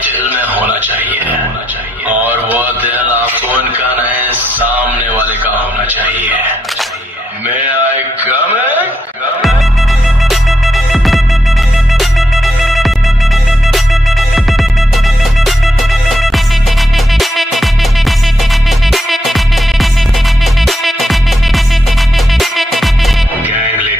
दिल में होना चाहिए। और वो दिल आपको उनका नहीं, सामने वाले का होना चाहिए। मैं